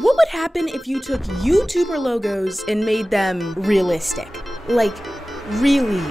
What would happen if you took YouTuber logos and made them realistic? Like, really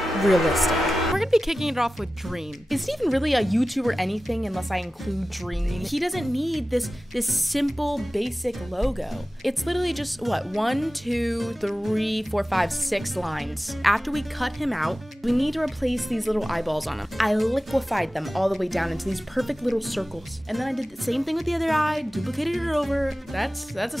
realistic. We're gonna be kicking it off with Dream. Is he even really a YouTuber anything unless I include Dream? He doesn't need this this simple basic logo. It's literally just what one, two, three, four, five, six lines. After we cut him out, we need to replace these little eyeballs on him. I liquefied them all the way down into these perfect little circles. And then I did the same thing with the other eye, duplicated it over. That's that's a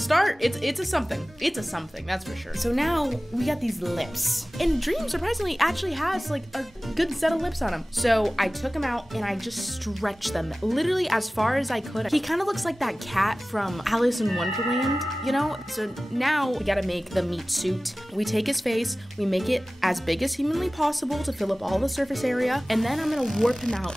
start. It's it's a something. It's a something, that's for sure. So now we got these lips. And Dream surprisingly actually has like a good set of lips on him. So I took him out and I just stretched them literally as far as I could. He kind of looks like that cat from Alice in Wonderland, you know? So now we gotta make the meat suit. We take his face, we make it as big as humanly possible to fill up all the surface area, and then I'm gonna warp him out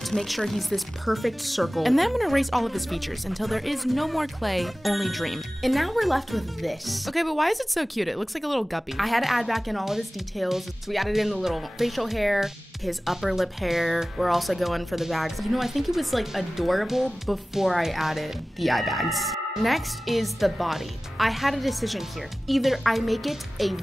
to make sure he's this perfect circle. And then I'm gonna erase all of his features until there is no more clay, only dream. And now we're left with this. Okay, but why is it so cute? It looks like a little guppy. I had to add back in all of his details. So we added in the little facial hair, his upper lip hair. We're also going for the bags. You know, I think it was like adorable before I added the eye bags. Next is the body. I had a decision here. Either I make it a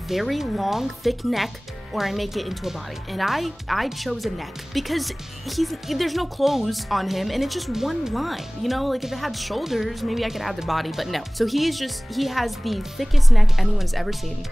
very long, thick neck or I make it into a body. And I I chose a neck because he's there's no clothes on him and it's just one line. You know, like if it had shoulders, maybe I could add the body, but no. So he's just he has the thickest neck anyone's ever seen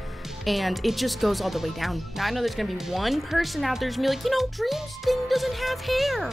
and it just goes all the way down. Now I know there's gonna be one person out there who's gonna be like, you know, Dream's thing doesn't have hair.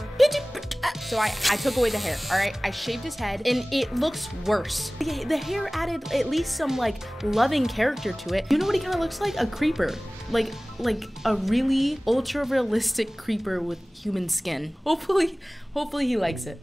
So I, I took away the hair, all right? I shaved his head and it looks worse. The, the hair added at least some like loving character to it. You know what he kind of looks like? A creeper. Like, like a really ultra realistic creeper with human skin. Hopefully, hopefully he likes it.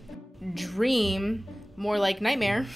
Dream, more like nightmare.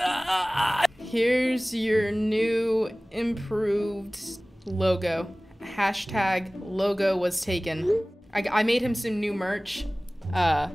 Here's your new improved logo. Hashtag logo was taken. I, I made him some new merch. Uh,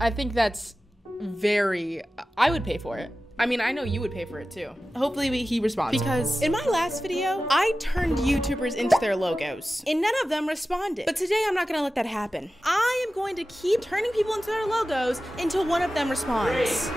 I think that's very, I would pay for it. I mean, I know you would pay for it too. Hopefully we, he responds. Because in my last video, I turned YouTubers into their logos and none of them responded. But today I'm not gonna let that happen. I am going to keep turning people into their logos until one of them responds.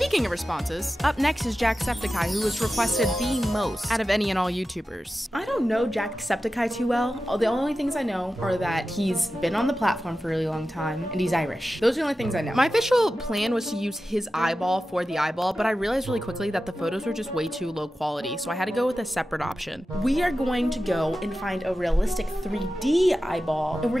Speaking of responses, up next is Jacksepticeye, who was requested the most out of any and all YouTubers. I don't know Jacksepticeye too well. The only things I know are that he's been on the platform for a really long time and he's Irish. Those are the only things I know. My official plan was to use his eyeball for the eyeball, but I realized really quickly that the photos were just way too low quality, so I had to go with a separate option. We are going to go and find a realistic 3D eyeball, and we're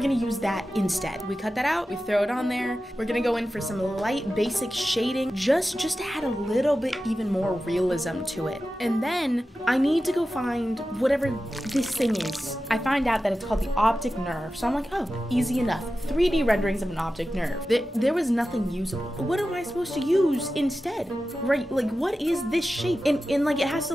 gonna use that instead. We cut that out, we throw it on there. We're gonna go in for some light basic shading, just just to add a little bit even more realism to it. And then I need to go find whatever this thing is. I find out that it's called the optic nerve. So I'm like, oh, easy enough. 3D renderings of an optic nerve. There, there was nothing usable. What am I supposed to use instead? Right, like what is this shape? And, and like it has to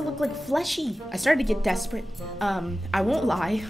look like fleshy. I started to get desperate. Um, I won't lie.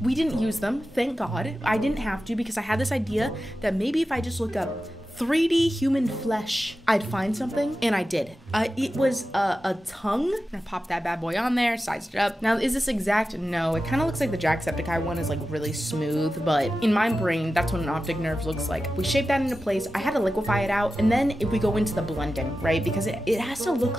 We didn't use them, thank God. I didn't have to because I had this idea that maybe if I just look up 3D human flesh, I'd find something, and I did. Uh, it was a, a tongue. I popped that bad boy on there, sized it up. Now, is this exact? No, it kind of looks like the Jacksepticeye one is like really smooth, but in my brain, that's what an optic nerve looks like. We shaped that into place. I had to liquefy it out, and then if we go into the blending, right? Because it, it has to look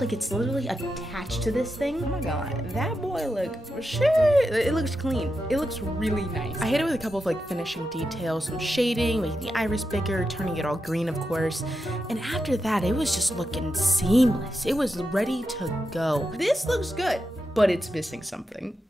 like it's literally attached to this thing. Oh my god, that boy look shit. It looks clean. It looks really nice. I hit it with a couple of like finishing details, some shading, making the iris bigger, turning it all green of course. And after that, it was just looking seamless. It was ready to go. This looks good, but it's missing something.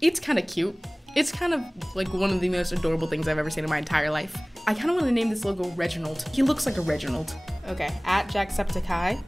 It's kind of cute. It's kind of like one of the most adorable things I've ever seen in my entire life. I kind of want to name this logo Reginald. He looks like a Reginald. Okay, at Jacksepticeye,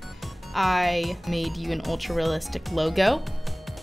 I made you an ultra realistic logo.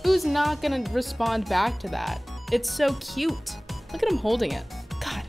Who's not gonna respond back to that? It's so cute. Look at him holding it.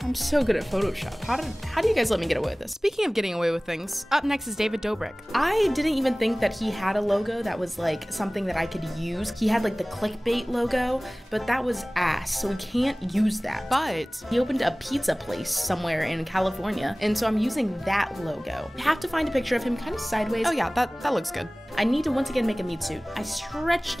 I'm so good at Photoshop. How did how do you guys let me get away with this? Speaking of getting away with things, up next is David Dobrik. I didn't even think that he had a logo that was like something that I could use. He had like the clickbait logo, but that was ass, so we can't use that. But he opened a pizza place somewhere in California, and so I'm using that logo. I have to find a picture of him kind of sideways. Oh yeah, that, that looks good. I need to once again make a meat suit. I stretched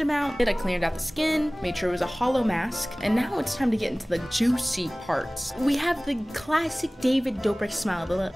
him out, did I cleared out the skin, made sure it was a hollow mask, and now it's time to get into the juicy parts. We have the classic David Dobrik smile, the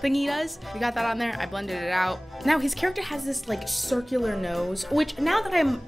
thing he does. We got that on there. I blended it out. Now his character has this like circular nose, which now that I'm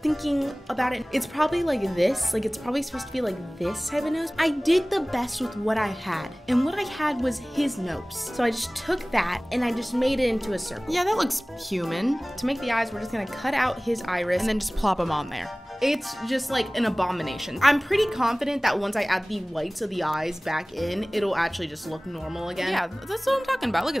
thinking about it, it's probably like this. Like it's probably supposed to be like this type of nose. I did the best with what I had. And what I had was his nose. So I just took that and I just made it into a circle. Yeah, that looks human. To make the eyes, we're just gonna cut out his iris and then just plop them on there. It's just like an abomination. I'm pretty confident that once I add the whites of the eyes back in, it'll actually just look normal again. Yeah, that's what I'm talking about. Look at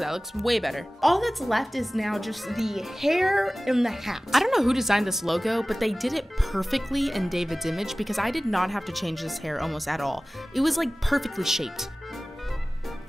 that, it looks way better. All that's left is now just the hair and the hat. I don't know who designed this logo, but they did it perfectly in David's image because I did not have to change this hair almost at all. It was like perfectly shaped.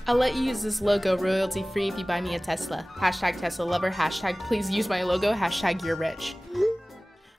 I'll let you use this logo royalty free if you buy me a Tesla. Hashtag Tesla lover, hashtag please use my logo, hashtag you're rich.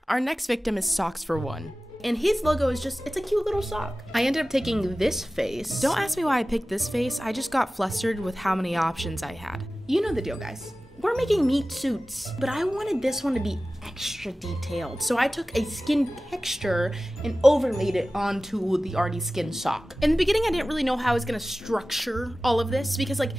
Our next victim is Socksfor1. And his logo is just, it's a cute little sock. I ended up taking this face. Don't ask me why I picked this face, I just got flustered with how many options I had. You know the deal, guys. We're making meat suits, but I wanted this one to be extra detailed. So I took a skin texture and overlaid it onto the already skin sock. In the beginning, I didn't really know how I was gonna structure all of this because like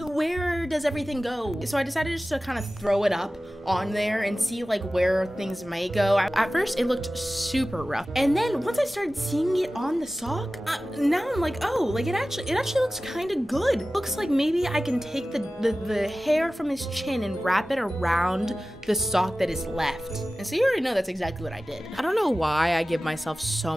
where does everything go? So I decided just to kind of throw it up on there and see like where things may go. At first it looked super rough. And then once I started seeing it on the sock, uh, now I'm like, oh, like it actually, it actually looks kind of good. Looks like maybe I can take the, the, the hair from his chin and wrap it around the sock that is left. And so you already know that's exactly what I did. I don't know why I give myself so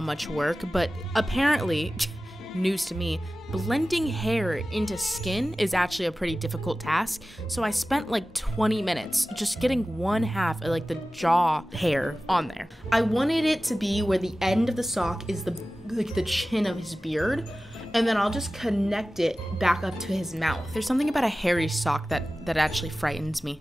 much work, but apparently, news to me, blending hair into skin is actually a pretty difficult task. So I spent like 20 minutes just getting one half of like the jaw hair on there. I wanted it to be where the end of the sock is the like the chin of his beard and then I'll just connect it back up to his mouth. There's something about a hairy sock that that actually frightens me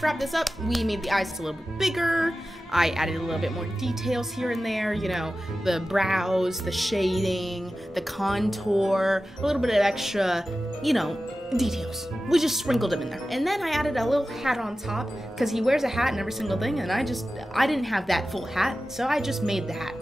to wrap this up, we made the eyes a little bit bigger. I added a little bit more details here and there, you know, the brows, the shading, the contour, a little bit of extra, you know, details. We just sprinkled them in there. And then I added a little hat on top because he wears a hat in every single thing and I just, I didn't have that full hat, so I just made the hat.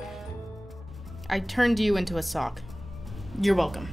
I turned you into a sock. You're welcome.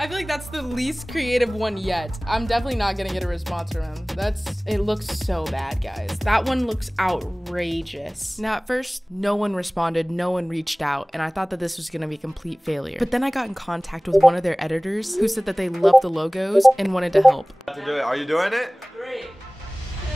I feel like that's the least creative one yet. I'm definitely not gonna get a response from him. That's, it looks so bad, guys. That one looks outrageous. Now, at first, no one responded, no one reached out, and I thought that this was gonna be a complete failure. But then I got in contact with one of their editors who said that they loved the logos and wanted to help. To do it. Are you doing it? Three,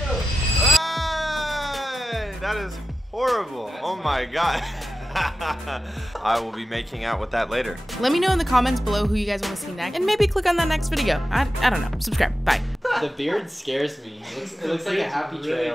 two. Hey, that is horrible. Oh my God. I will be making out with that later. Let me know in the comments below who you guys want to see next, and maybe click on that next video. I, I don't know. Subscribe. Bye. The beard scares me. It looks, it looks like a happy trail.